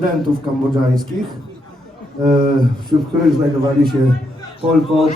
studentów kambodżańskich, e, wśród których znajdowali się Pol Pot,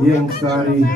Jeng Sari,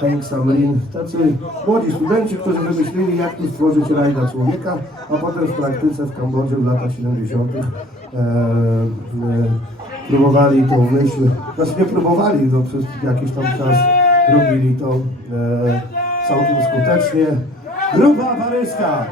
Heng Samrin, tacy młodzi studenci, którzy wymyślili, jak tu stworzyć raj dla człowieka, a potem w praktyce w Kambodży w latach 70. E, próbowali tą myśl, znaczy nie próbowali, no przez jakiś tam czas robili to e, całkiem skutecznie. Grupa paryska!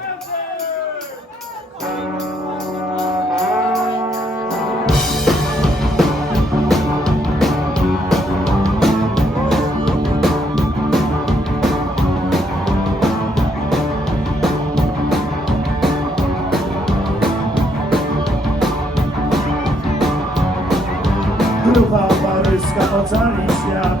Grupa paryska ocali świat.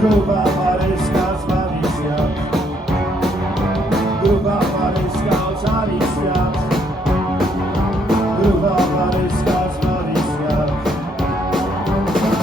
Grupa paryska zbawi świat. Grupa paryska ocali świat. Grupa paryska zbawi świat.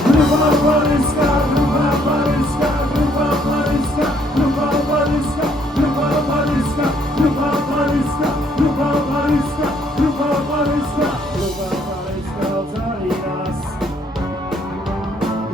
Grupa paryska, grupa paryska, grupa paryska, grupa paryska, grupa paryska, grupa paryska, grupa paryska, grupa paryska, grupa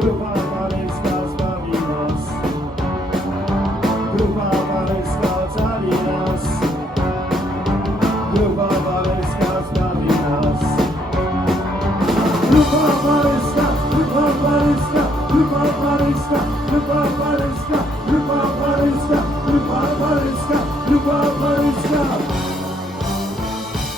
Grupa paryska zbawi nas. Grupa paryska ocali nas. Grupa paryska zbawi nas. Grupa paryska, grupa paryska, grupa paryska, grupa paryska, grupa paryska.